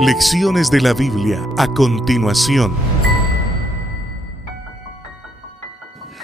Lecciones de la Biblia a continuación.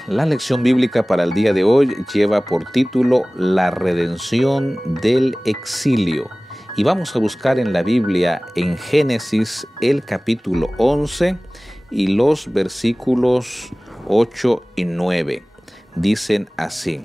La lección bíblica para el día de hoy lleva por título La redención del exilio. Y vamos a buscar en la Biblia, en Génesis, el capítulo 11 y los versículos 8 y 9. Dicen así.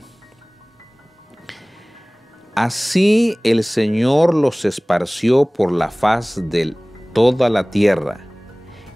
Así el Señor los esparció por la faz de toda la tierra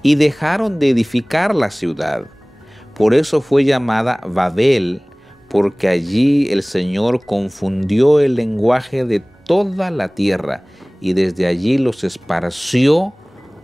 y dejaron de edificar la ciudad. Por eso fue llamada Babel, porque allí el Señor confundió el lenguaje de toda la tierra y desde allí los esparció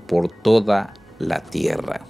por toda la tierra.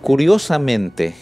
Curiosamente,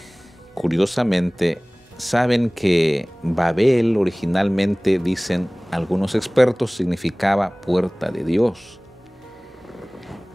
curiosamente, Saben que Babel originalmente, dicen algunos expertos, significaba puerta de Dios.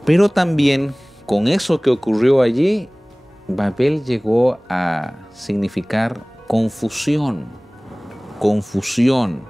Pero también con eso que ocurrió allí, Babel llegó a significar confusión, confusión,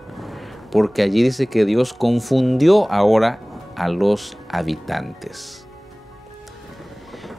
porque allí dice que Dios confundió ahora a los habitantes.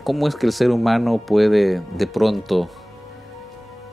¿Cómo es que el ser humano puede de pronto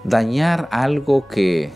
dañar algo que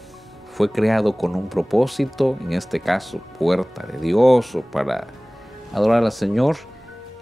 fue creado con un propósito, en este caso puerta de Dios o para adorar al Señor,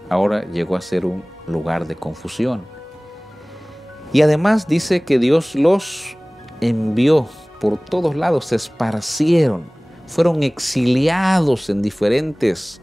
ahora llegó a ser un lugar de confusión. Y además dice que Dios los envió por todos lados, se esparcieron, fueron exiliados en diferentes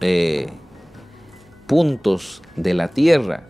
eh, puntos de la tierra.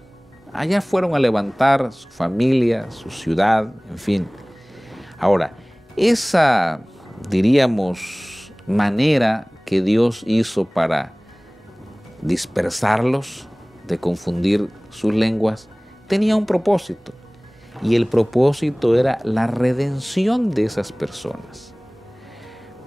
Allá fueron a levantar su familia, su ciudad, en fin. Ahora, esa, diríamos, manera que Dios hizo para dispersarlos, de confundir sus lenguas, tenía un propósito. Y el propósito era la redención de esas personas.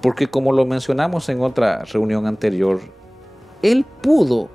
Porque como lo mencionamos en otra reunión anterior, Él pudo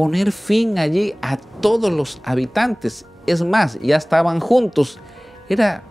poner fin allí a todos los habitantes. Es más, ya estaban juntos. Era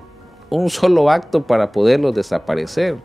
un solo acto para poderlos desaparecer.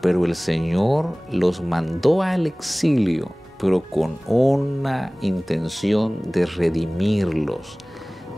Pero el Señor los mandó al exilio, pero con una intención de redimirlos,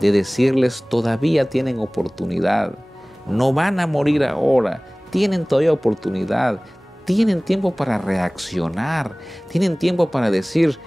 de decirles todavía tienen oportunidad, no van a morir ahora, tienen todavía oportunidad, tienen tiempo para reaccionar, tienen tiempo para decir,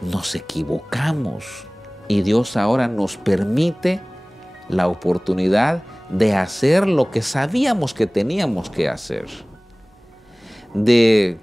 nos equivocamos. Y Dios ahora nos permite la oportunidad de hacer lo que sabíamos que teníamos que hacer. De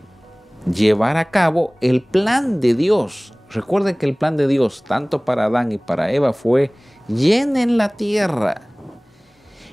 llevar a cabo el plan de Dios. Recuerden que el plan de Dios, tanto para Adán y para Eva, fue llenen la tierra.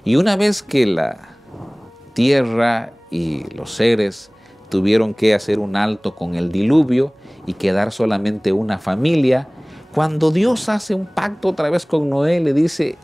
Y una vez que la tierra y los seres tuvieron que hacer un alto con el diluvio y quedar solamente una familia. Cuando Dios hace un pacto otra vez con Noé, le dice,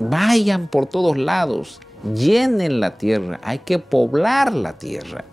vayan por todos lados, llenen la tierra, hay que poblar la tierra.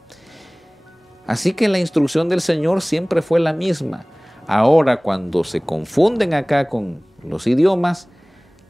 Así que la instrucción del Señor siempre fue la misma. Ahora cuando se confunden acá con los idiomas,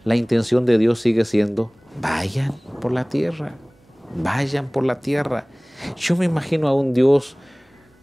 la intención de Dios sigue siendo, vayan por la tierra, vayan por la tierra. Yo me imagino a un Dios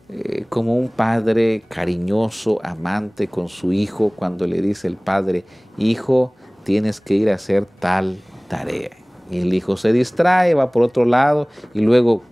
eh, como un padre cariñoso, amante con su hijo, cuando le dice el padre, hijo, tienes que ir a hacer tal tarea. Y el hijo se distrae, va por otro lado y luego,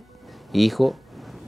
hijo,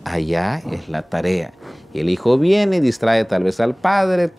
allá es la tarea. Y el hijo viene distrae tal vez al padre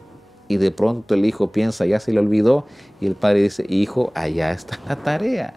y de pronto el hijo piensa, ya se le olvidó y el padre dice, hijo, allá está la tarea.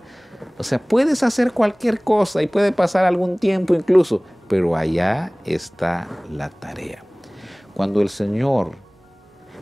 O sea, puedes hacer cualquier cosa y puede pasar algún tiempo incluso, pero allá está la tarea. Cuando el Señor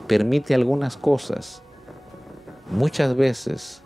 permite algunas cosas, muchas veces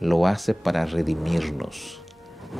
lo hace para redimirnos,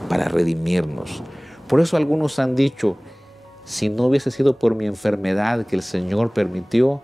para redimirnos. Por eso algunos han dicho, si no hubiese sido por mi enfermedad que el Señor permitió,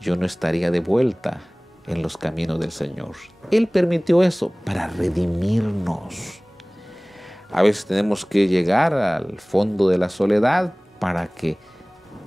yo no estaría de vuelta en los caminos del Señor. Él permitió eso para redimirnos. A veces tenemos que llegar al fondo de la soledad para que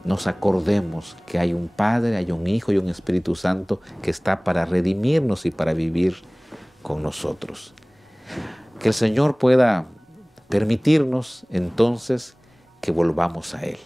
nos acordemos que hay un Padre, hay un Hijo y un Espíritu Santo que está para redimirnos y para vivir con nosotros. Que el Señor pueda permitirnos entonces que volvamos a Él.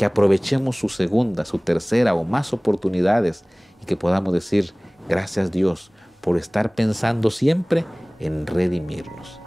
Que aprovechemos su segunda, su tercera o más oportunidades y que podamos decir, gracias Dios por estar pensando siempre en redimirnos.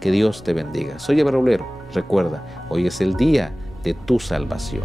Que Dios te bendiga. Soy Ebrolero. Recuerda, hoy es el día de tu salvación.